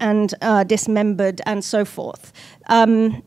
and dismembered and so forth. Um,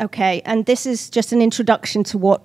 okay, and this is just an introduction to what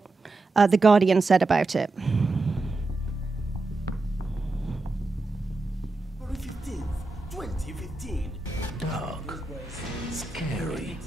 uh, The Guardian said about it. February 15th, 2015. Dark, scary,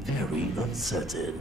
very uncertain.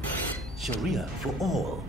Sharia for all.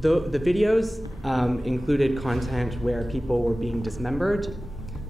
The, the videos um, included content where people were being dismembered,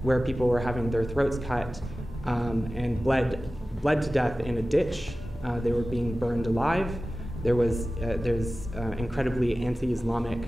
where people were having their throats cut um, and bled, bled to death in a ditch. Uh, they were being burned alive. There was uh, there's uh, incredibly anti-Islamic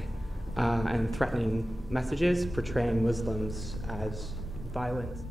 uh, and threatening messages portraying Muslims as violent.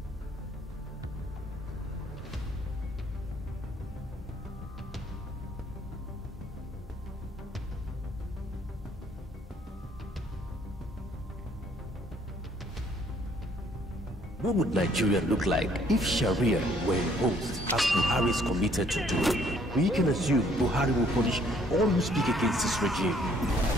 What would Nigeria look like if Sharia were imposed as Buhari is committed to do? We can assume Buhari will punish all who speak against this regime.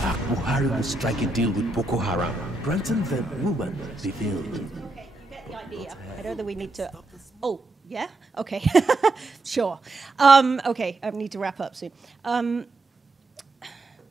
Ah, Buhari will strike a deal with Boko Haram, granting them women be veiled. Okay, you get the idea. I don't think we need to. Oh, yeah? Okay. sure. Um, okay, I need to wrap up soon. Um,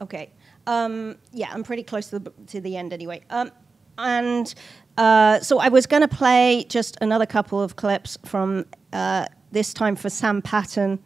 okay. Um, yeah, I'm pretty close to the, to the end anyway. Um, and uh, so I was going to play just another couple of clips from uh, this time for Sam Patten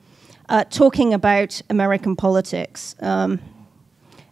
uh, talking about American politics. Um,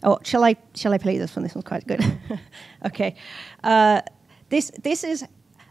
oh, shall I shall I play this one? This one's quite good. okay, uh, this this is.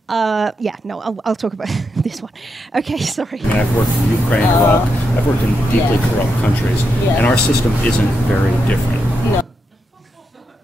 Uh, yeah, no, I'll, I'll talk about this one. Okay, sorry. I mean, I've worked in Ukraine, Iraq. I've worked in deeply yeah. corrupt countries, Yeah. and our system isn't very different. No.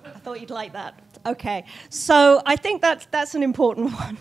I thought you'd like that. Okay, so I think that's that's an important one.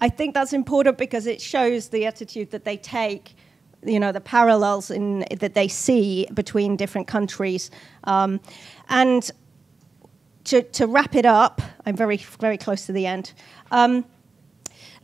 I think that's important because it shows the attitude that they take, you know, the parallels in that they see between different countries, um, and to, to wrap it up, I'm very very close to the end. Um,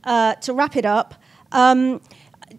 uh, to wrap it up, um,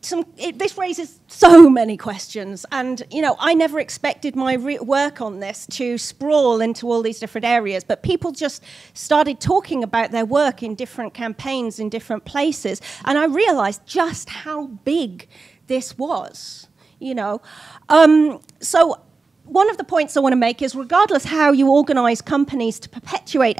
some, it, this raises so many questions, and you know, I never expected my work on this to sprawl into all these different areas. But people just started talking about their work in different campaigns in different places, and I realized just how big this was. You know, um, so one of the points I want to make is regardless how you organize companies to perpetuate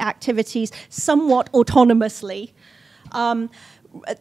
activities somewhat autonomously, um,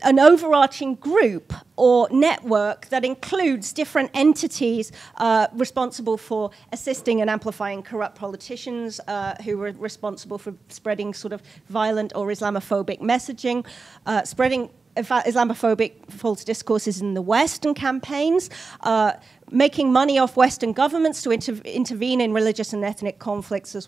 an overarching group or network that includes different entities uh, responsible for assisting and amplifying corrupt politicians uh, who were responsible for spreading sort of violent or Islamophobic messaging, uh, spreading Islamophobic false discourses in the Western campaigns, uh, making money off Western governments to inter- intervene in religious and ethnic conflicts, as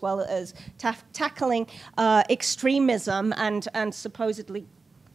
well as ta- tackling uh, extremism and, and supposedly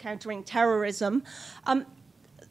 countering terrorism. Um,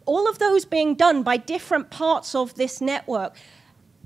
all of those being done by different parts of this network.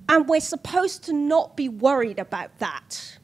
And we're supposed to not be worried about that.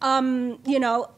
Um, you know,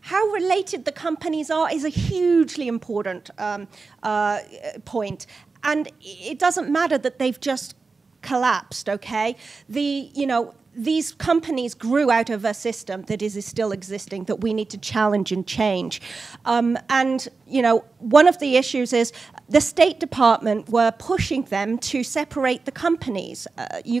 how related the companies are is a hugely important um, uh, point. And it doesn't matter that they've just collapsed, okay? The, you know, these companies grew out of a system that is, is still existing that we need to challenge and change. Um, and, you know, one of the issues is the State Department were pushing them to separate the companies. Uh, you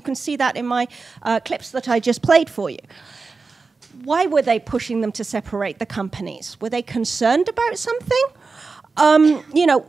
can see that in my uh, clips that I just played for you. Why were they pushing them to separate the companies? Were they concerned about something? Um, you know,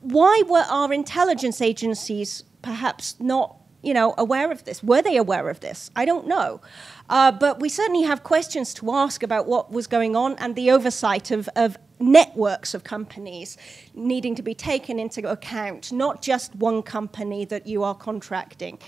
why were our intelligence agencies perhaps not you know, aware of this. Were they aware of this? I don't know. Uh, but we certainly have questions to ask about what was going on and the oversight of, of networks of companies needing to be taken into account, not just one company that you are contracting.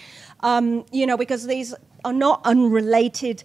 Um, you know, because these are not unrelated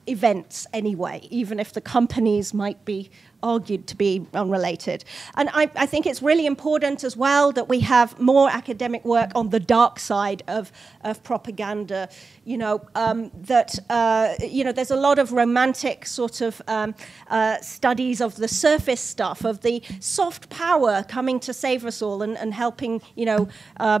events anyway, even if the companies might be argued to be unrelated. And I, I, think it's really important as well that we have more academic work on the dark side of, of propaganda. You know, um, that, uh, you know, there's a lot of romantic sort of um, uh, studies of the surface stuff, of the soft power coming to save us all and, and helping, you know, uh,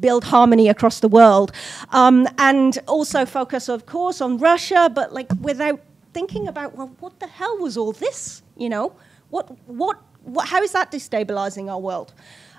build harmony across the world. Um, and also focus, of course, on Russia, but like without thinking about, well, what the hell was all this? You know, what, what, what how is that destabilizing our world?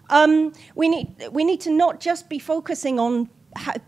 Um, we, need, we need to not just be focusing on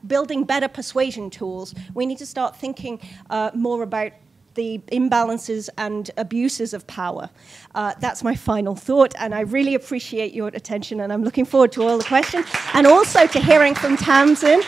building better persuasion tools. We need to start thinking uh, more about the imbalances and abuses of power. Uh, that's my final thought, and I really appreciate your attention, and I'm looking forward to all the questions, and also to hearing from Tamsin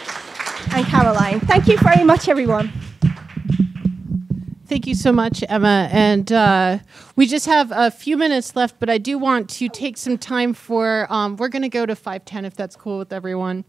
and Caroline. Thank you very much, everyone. Thank you so much, Emma. And uh, we just have a few minutes left, but I do want to take some time for. Um, we're going to go to five ten if that's cool with everyone.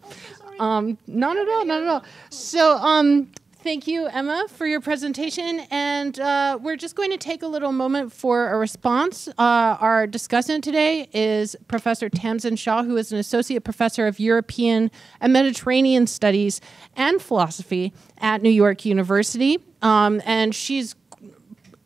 Um, not at all, not at all. So, um, thank you, Emma, for your presentation. And uh, we're just going to take a little moment for a response. Uh, our discussant today is Professor Tamsin Shaw, who is an associate professor of European and Mediterranean Studies and Philosophy at New York University. Um, and she's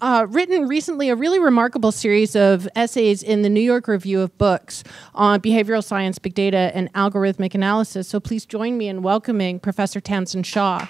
uh, written recently a really remarkable series of essays in the New York Review of Books on behavioral science, big data, and algorithmic analysis. So please join me in welcoming Professor Tamsin Shaw.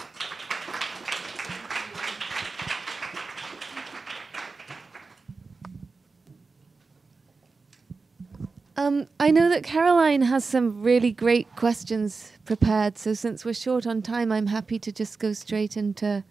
Um, I know that Caroline has some really great questions prepared, so since we're short on time, I'm happy to just go straight into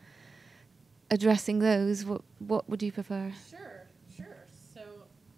addressing those. What, what would you prefer? Sure, sure. So,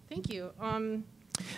thank you. Um,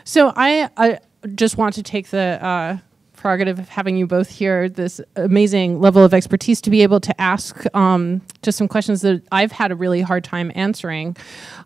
so, I, I just want to take the uh, prerogative of having you both here, this amazing level of expertise, to be able to ask um, just some questions that I've had a really hard time answering.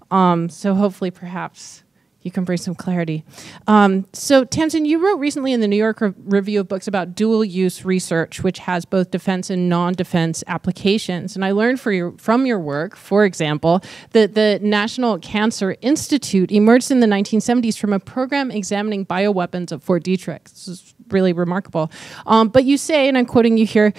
Um, so, hopefully, perhaps you can bring some clarity. Um, so, Tamsin, you wrote recently in the New York Re- Review of Books about dual use research, which has both defense and non defense applications. And I learned your, from your work, for example, that the National Cancer Institute emerged in the 1970s from a program examining bioweapons at Fort Detrick. This is really remarkable. Um, but you say, and I'm quoting you here,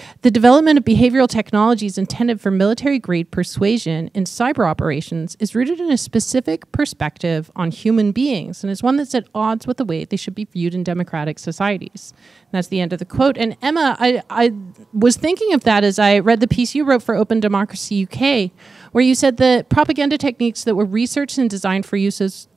the development of behavioral technologies intended for military grade persuasion in cyber operations is rooted in a specific perspective on human beings and is one that's at odds with the way they should be viewed in democratic societies. And that's the end of the quote. And Emma, I, I was thinking of that as I read the piece you wrote for Open Democracy UK, where you said that propaganda techniques that were researched and designed for use as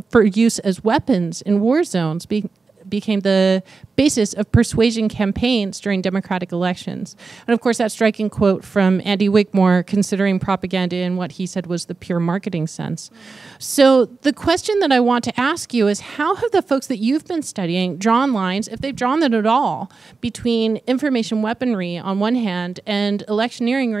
for use as weapons in war zones being became the basis of persuasion campaigns during Democratic elections. And of course, that striking quote from Andy Wigmore, considering propaganda in what he said was the pure marketing sense. So, the question that I want to ask you is how have the folks that you've been studying drawn lines, if they've drawn them at all, between information weaponry on one hand and electioneering or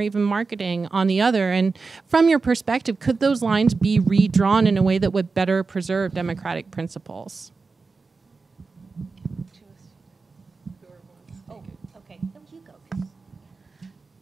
even marketing on the other? And from your perspective, could those lines be redrawn in a way that would better preserve democratic principles?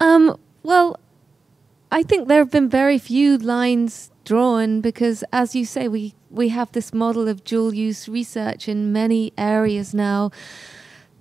Um, well, I think there have been very few lines drawn because, as you say, we, we have this model of dual use research in many areas now.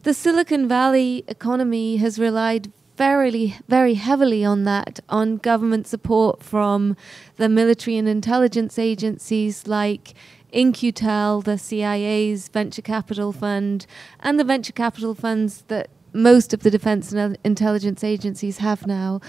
The Silicon Valley economy has relied very, very heavily on that, on government support from the military and intelligence agencies like In-Q-Tel, the CIA's venture capital fund, and the venture capital funds that most of the defense and intelligence agencies have now.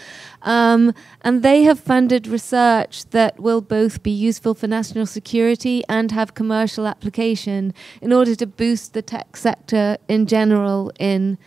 Um, and they have funded research that will both be useful for national security and have commercial application in order to boost the tech sector in general in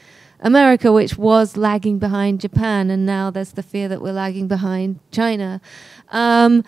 America, which was lagging behind Japan, and now there's the fear that we're lagging behind China. Um,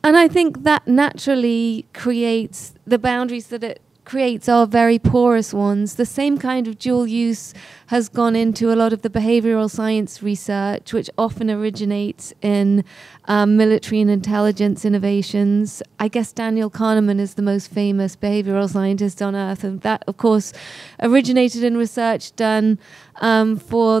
and I think that naturally creates the boundaries that it creates are very porous ones. The same kind of dual use has gone into a lot of the behavioral science research, which often originates in um, military and intelligence innovations. I guess Daniel Kahneman is the most famous behavioral scientist on earth, and that, of course, originated in research done um, for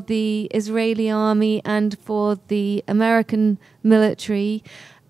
the Israeli army and for the American military.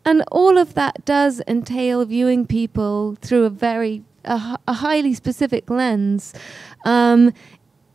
And all of that does entail viewing people through a very a, a highly specific lens. Um,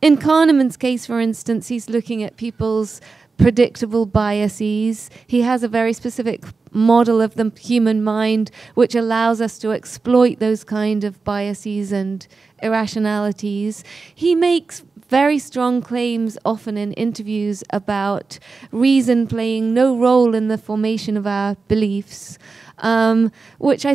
in Kahneman's case, for instance, he's looking at people's predictable biases. He has a very specific model of the human mind which allows us to exploit those kind of biases and irrationalities. He makes very strong claims often in interviews about reason playing no role in the formation of our beliefs, um, which I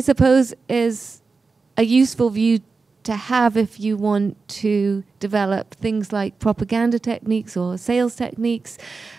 suppose is a useful view to have if you want to develop things like propaganda techniques or sales techniques.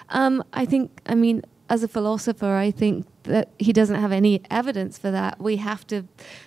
Um, I think, I mean, as a philosopher, I think that he doesn't have any evidence for that. We have to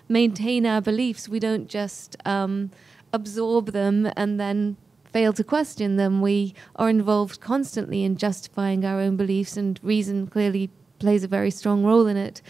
maintain our beliefs. We don't just um, absorb them and then fail to question them. We are involved constantly in justifying our own beliefs, and reason clearly plays a very strong role in it.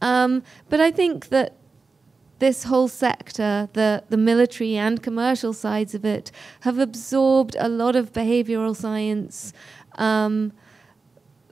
Um, but I think that this whole sector, the, the military and commercial sides of it, have absorbed a lot of behavioral science um,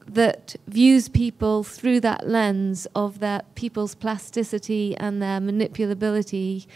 that views people through that lens of their people's plasticity and their manipulability.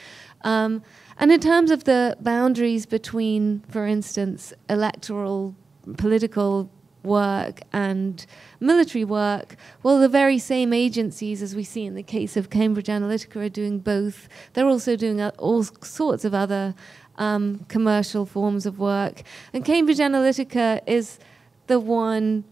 Um, and in terms of the boundaries between, for instance, electoral political work and military work, well, the very same agencies, as we see in the case of Cambridge Analytica, are doing both. They're also doing all sorts of other um, commercial forms of work. And Cambridge Analytica is the one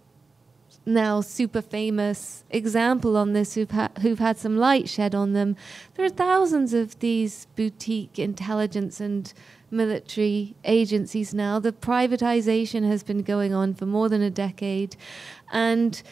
now super famous example on this who've, ha- who've had some light shed on them. There are thousands of these boutique intelligence and military agencies now. The privatization has been going on for more than a decade, and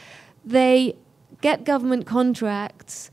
they get government contracts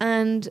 and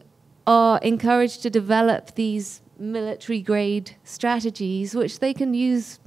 are encouraged to develop these military grade strategies, which they can use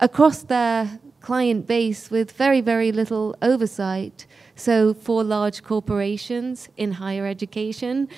across their client base with very, very little oversight. So, for large corporations in higher education,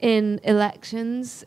in elections,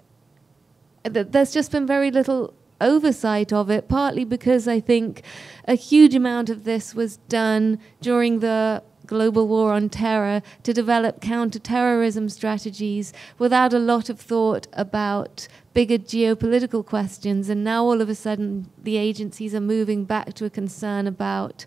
there's just been very little oversight of it, partly because I think a huge amount of this was done during the global war on terror to develop counterterrorism strategies without a lot of thought about bigger geopolitical questions. And now all of a sudden, the agencies are moving back to a concern about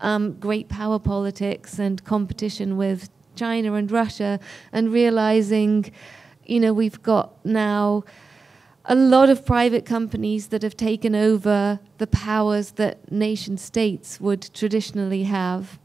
um, great power politics and competition with China and Russia, and realizing, you know, we've got now a lot of private companies that have taken over the powers that nation states would traditionally have.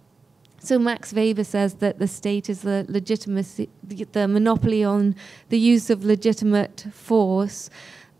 So Max Weber says that the state is the legitimacy, the, monopoly on the use of legitimate force,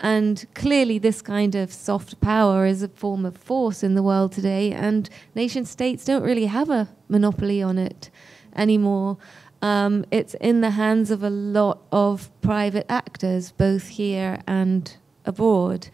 and clearly this kind of soft power is a form of force in the world today, and nation states don't really have a monopoly on it anymore. Um, it's in the hands of a lot of private actors, both here and abroad.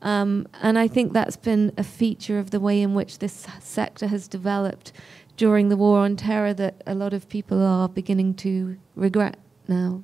Um, and I think that's been a feature of the way in which this sector has developed during the war on terror that a lot of people are beginning to regret now.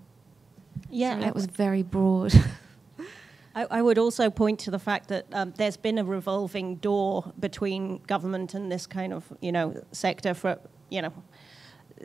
Yeah, Sorry, that was very broad. I, I, would also point to the fact that um, there's been a revolving door between government and this kind of, you know, sector for, you know,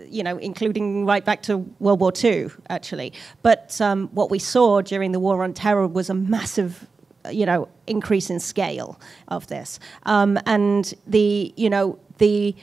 you know, including right back to World War II, actually. But um, what we saw during the war on terror was a massive you know increase in scale of this. Um, and the you know the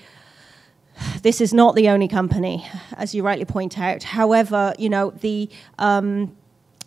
this is not the only company as you rightly point out. However you know the um,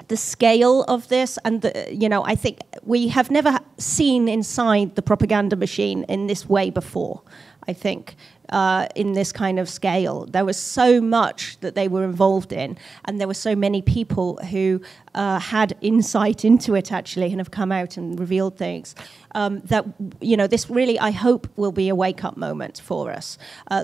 the scale of this and the, you know i think we have never seen inside the propaganda machine in this way before i think uh, in this kind of scale. There was so much that they were involved in, and there were so many people who uh, had insight into it actually and have come out and revealed things. Um, that you know, this really, I hope, will be a wake-up moment for us, uh,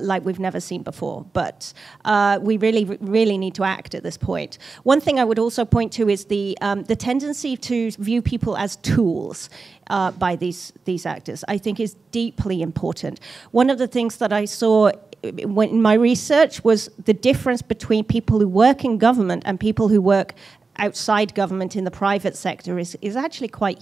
like we've never seen before. But uh, we really, really need to act at this point. One thing I would also point to is the um, the tendency to view people as tools uh, by these these actors. I think is deeply important. One of the things that I saw in my research was the difference between people who work in government and people who work outside government in the private sector is, is actually quite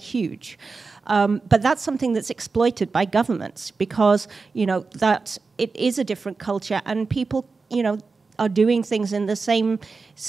huge. Um, but that's something that's exploited by governments because you know that it is a different culture and people you know are doing things in the same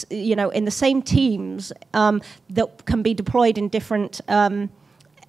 you know in the same teams um, that can be deployed in different um,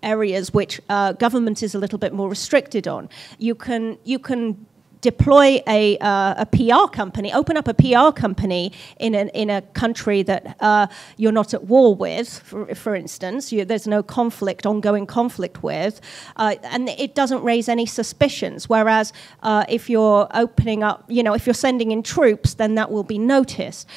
areas which uh, government is a little bit more restricted on. You can you can deploy a, uh, a PR company, open up a PR company in, an, in a country that uh, you're not at war with, for, for instance, you, there's no conflict, ongoing conflict with, uh, and it doesn't raise any suspicions. Whereas uh, if you're opening up, you know, if you're sending in troops, then that will be noticed.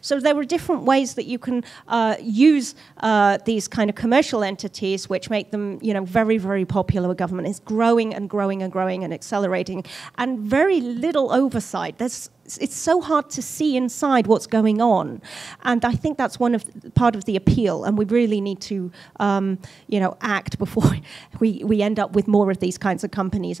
So there are different ways that you can uh, use uh, these kind of commercial entities, which make them, you know, very, very popular with government. It's growing and growing and growing and accelerating, and very very little oversight. There's, it's so hard to see inside what's going on, and I think that's one of the, part of the appeal. And we really need to, um, you know, act before we, we end up with more of these kinds of companies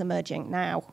emerging now.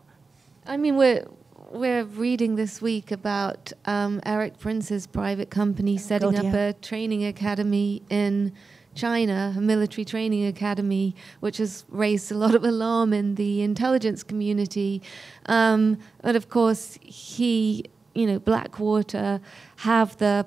I mean, we're we're reading this week about um, Erik Prince's private company setting God, up yeah. a training academy in China, a military training academy, which has raised a lot of alarm in the intelligence community. Um, but of course, he, you know, Blackwater have the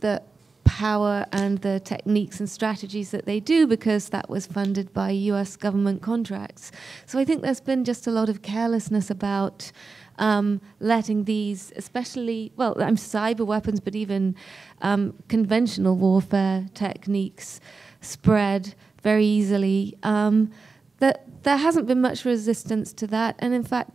the power and the techniques and strategies that they do because that was funded by US government contracts. So I think there's been just a lot of carelessness about um, letting these, especially, well, I'm cyber weapons, but even um, conventional warfare techniques spread very easily. Um, that there hasn't been much resistance to that, and in fact,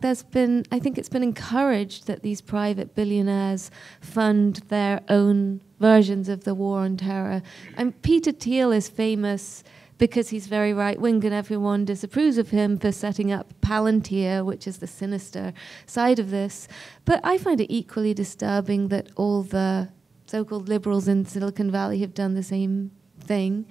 there's been. I think it's been encouraged that these private billionaires fund their own versions of the war on terror. And Peter Thiel is famous because he's very right wing and everyone disapproves of him for setting up Palantir, which is the sinister side of this. But I find it equally disturbing that all the so called liberals in Silicon Valley have done the same thing.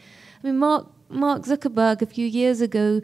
I mean, Mark, Mark Zuckerberg a few years ago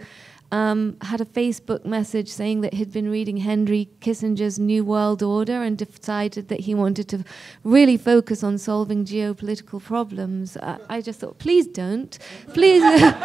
um, had a Facebook message saying that he'd been reading Henry Kissinger's New World Order and decided that he wanted to really focus on solving geopolitical problems. Uh, I just thought, please don't. Please.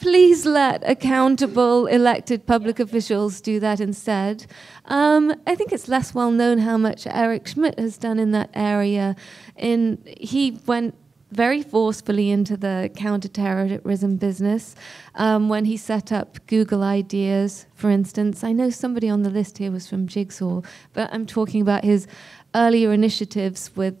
Please let accountable elected public officials do that instead. Um, I think it's less well known how much Eric Schmidt has done in that area. In he went very forcefully into the counterterrorism business um, when he set up Google Ideas, for instance. I know somebody on the list here was from Jigsaw, but I'm talking about his earlier initiatives with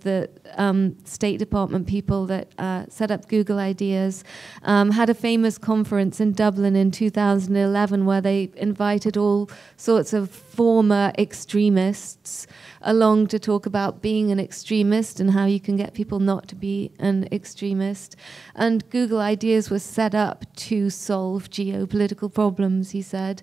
the um, State Department people that uh, set up Google Ideas. Um, had a famous conference in Dublin in 2011 where they invited all sorts of former extremists along to talk about being an extremist and how you can get people not to be an extremist. And Google Ideas was set up to solve geopolitical problems, he said.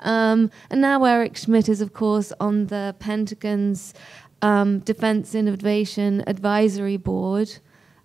Um, and now Eric Schmidt is, of course, on the Pentagon's um, Defense Innovation Advisory Board,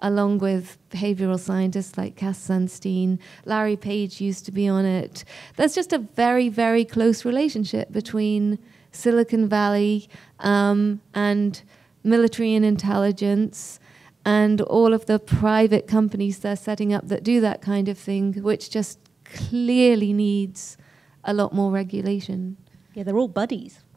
along with behavioral scientists like Cass Sunstein. Larry Page used to be on it. There's just a very, very close relationship between Silicon Valley um, and military and intelligence and all of the private companies they're setting up that do that kind of thing, which just clearly needs a lot more regulation. Yeah, they're all buddies.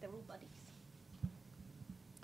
They're all buddies.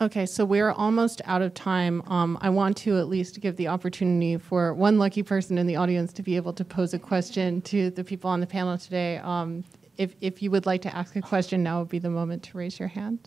Okay, so we're almost out of time. Um, I want to at least give the opportunity for one lucky person in the audience to be able to pose a question to the people on the panel today. Um, if, if you would like to ask a question, now would be the moment to raise your hand.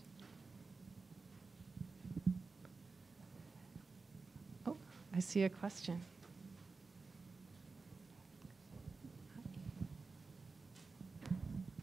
Oh, I see a question.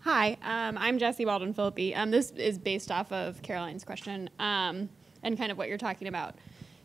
Hi, um, I'm Jesse Baldwin Philippi. Um, this is based off of Caroline's question um, and kind of what you're talking about.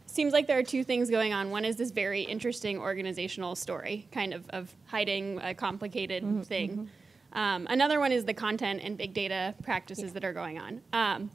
Seems like there are two things going on. One is this very interesting organizational story, kind of of hiding a complicated Mhm, thing. Um, another one is the content and big data practices that are going on. Um,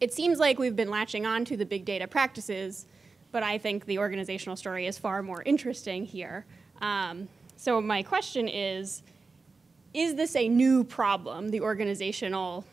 it seems like we've been latching on to the big data practices, but I think the organizational story is far more interesting here. Um, so my question is, is this a new problem, the organizational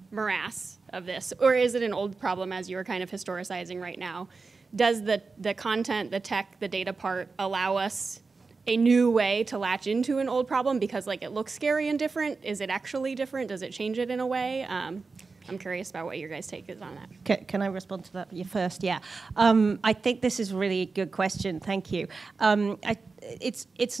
morass of this, or is it an old problem as you are kind of historicizing right now? Does the, the content, the tech, the data part allow us a new way to latch into an old problem because like it looks scary and different? Is it actually different? Does it change it in a way? Um, I'm curious about what your guys' take is on that. Can, can I respond to that first? Yeah. Um, I think this is really a good question. Thank you. Um, I, it's, it's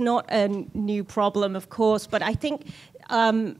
not a new problem, of course, but I think um,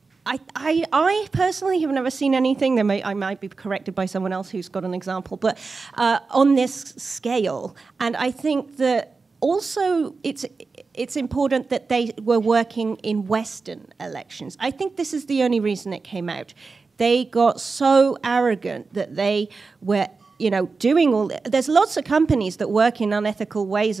I, I, I personally have never seen anything. There may, I might be corrected by someone else who's got an example, but uh, on this scale. And I think that also it's it's important that they were working in Western elections. I think this is the only reason it came out. They got so arrogant that they were you know, doing all. There's lots of companies that work in unethical ways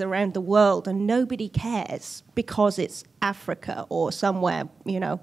around the world, and nobody cares because it's Africa or somewhere, you know,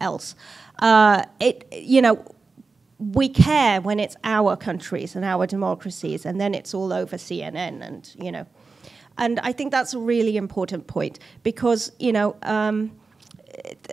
else. Uh, it, you know, we care when it's our countries and our democracies, and then it's all over CNN, and you know, and I think that's a really important point because you know. Um,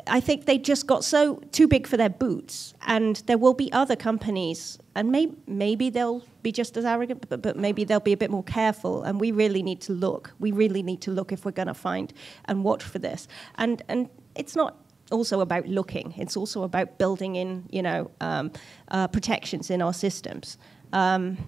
I think they just got so too big for their boots, and there will be other companies, and may, maybe they'll be just as arrogant, but, but maybe they'll be a bit more careful. And we really need to look. We really need to look if we're going to find and watch for this. And and it's not also about looking. It's also about building in, you know, um, uh, protections in our systems. Um, do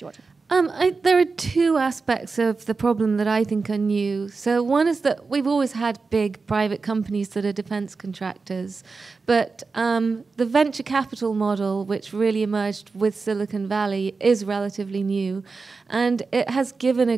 you want to? Um, I, there are two aspects of the problem that I think are new. So, one is that we've always had big private companies that are defense contractors, but um, the venture capital model, which really emerged with Silicon Valley, is relatively new. And it has given a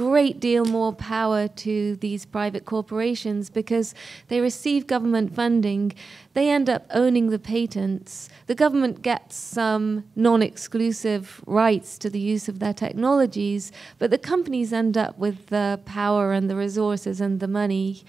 great deal more power to these private corporations because they receive government funding. They end up owning the patents. The government gets some non exclusive rights to the use of their technologies, but the companies end up with the power and the resources and the money.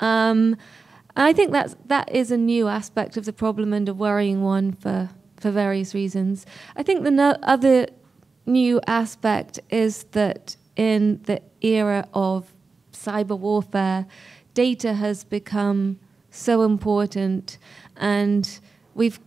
Um, I think that's, that is a new aspect of the problem and a worrying one for, for various reasons. I think the no other new aspect is that in the era of cyber warfare, data has become so important, and we've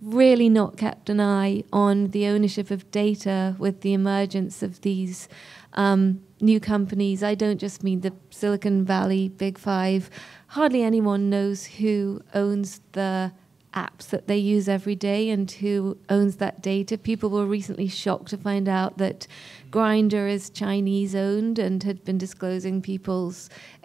really not kept an eye on the ownership of data with the emergence of these um, new companies. I don't just mean the Silicon Valley Big Five. Hardly anyone knows who owns the apps that they use every day and who owns that data. People were recently shocked to find out that Grindr is Chinese owned and had been disclosing people's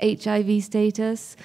HIV status.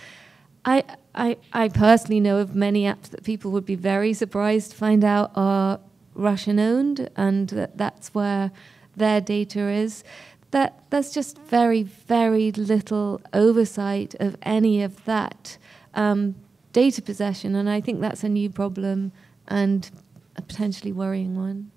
I, I, I personally know of many apps that people would be very surprised to find out are Russian owned and that that's where their data is. That, that's just very, very little oversight of any of that. Um, data possession, and I think that's a new problem and a potentially worrying one.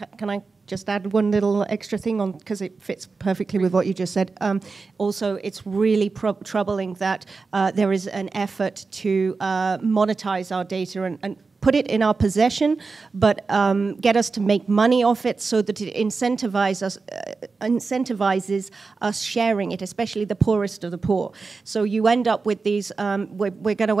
Can I just add one little extra thing on because it fits perfectly with what you just said. Um, also, it's really troubling that uh, there is an effort to uh, monetize our data and, and put it in our possession, but um, get us to make money off it so that it incentivizes us, uh, incentivizes us sharing it, especially the poorest of the poor. So you end up with these, um, we're, we're going to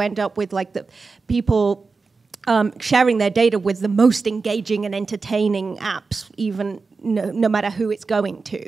end up with like the people um, sharing their data with the most engaging and entertaining apps, even no, no matter who it's going to.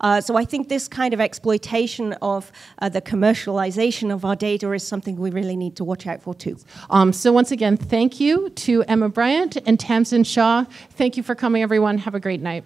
Uh, so I think this kind of exploitation of uh, the commercialization of our data is something we really need to watch out for too. Um, so once again, thank you to Emma Briant and Tamsin Shaw. Thank you for coming, everyone. Have a great night.